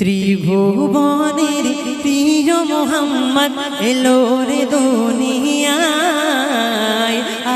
ত্রিভুবনের প্রিয় মোহাম্মদ এলো রে দুনিয়ায়।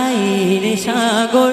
আইরে সাগর,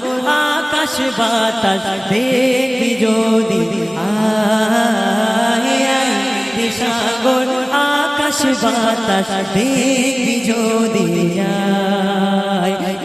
আকাশ বাতাস দেখবি যদি আইরে সাগর, আকাশ বাতাস দেখবি যদি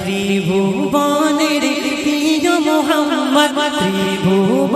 ত্রিভুবনের প্রিয় মোহাম্মদ ত্রিভুবনের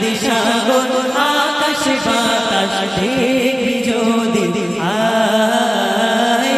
দুনিয়ায় সাগর, আকাশ বাতাস দেখবি যদি আয়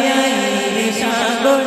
সাগর,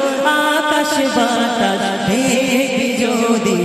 আকাশ বাতাস দেখবি যদি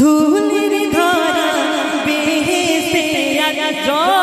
ধুলির ধরা বেহেসে জয়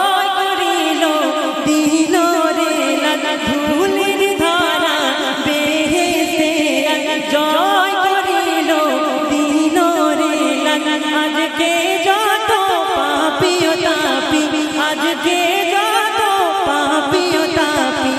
আজকে যত পাপিও তাপি।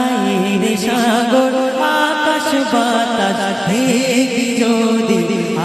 আইরে সাগর, আকাশ বাতাস দেখি যদি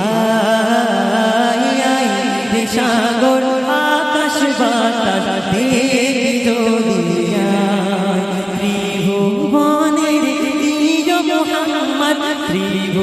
আই আইরে সাগর, আকাশ বাতাস দেখি যদি ত্রিভুবনের প্রিয়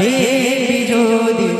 দেবী যদি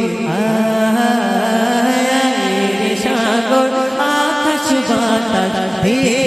সাগর আকাশ বাতাস দেবী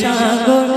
সাগর,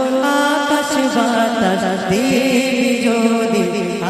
আকাশ বাতাস দেবী যদি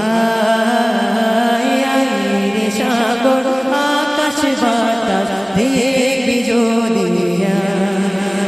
আয় সাগর, আকাশ বাতাস দেবী যদি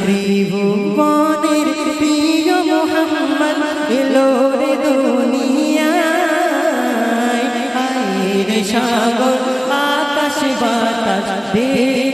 ত্রিভুবনের প্রিয় মোহাম্মদ এলো রে দুনিয়ায়। আইর সাগর, আকাশ বাতাস দেবী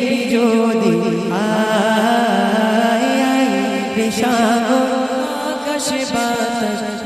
বাতাস